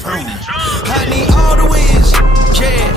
prune. I need all the wins, yeah.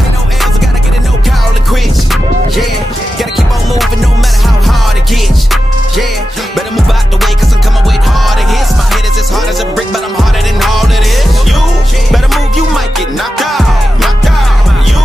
Ain't no L's, I gotta get it, no call it quits, yeah. Gotta keep on moving no matter how hard it gets, yeah. Better move out the way, cause I'm coming with harder hits. My head is as hard as a brick, but I'm harder than all it is. You better move, you might get knocked out, knocked out. You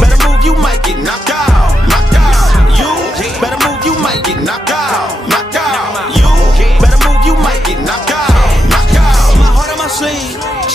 better move, you might get knocked out.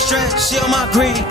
Stretch, on my greed.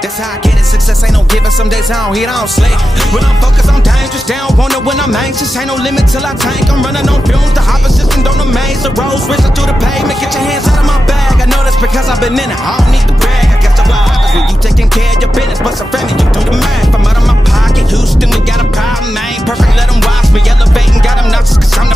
That's how I get it. Success ain't no giving. Some days I don't hit, I don't sleep. When I'm focused, I'm dangerous. Don't wonder when I'm anxious. Ain't no limit till I tank. I'm running on fumes. The opposition don't amaze. The roads racing through the pavement. Get your hands out of my bag. I know that's because I've been in it. I don't need to brag. I guess that's what happens when you taking care of your business. But some family, you do the math. I'm out of my pocket. Houston, we got a problem. I ain't perfect. Let them watch me elevating. Got them nauseous. Cause I'm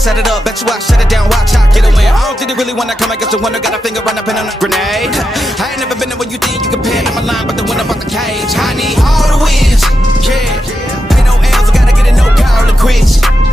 set it up, bet you I shut it down, watch I get away. I don't think they really wanna come against the winner, got a finger on up pin on a grenade. I ain't never been to what you think you can compare on my line, but the winner on the cage. I need all the wins, yeah. Ain't no L's, I gotta get it, no call to quit,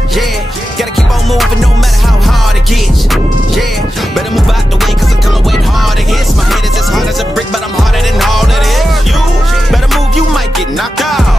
yeah. Gotta keep on moving no matter how hard it gets, yeah. Better move out the way, cause I'm coming with harder hits. My head is as hard as a brick, but I'm harder than all of this. You better move, you might get knocked out.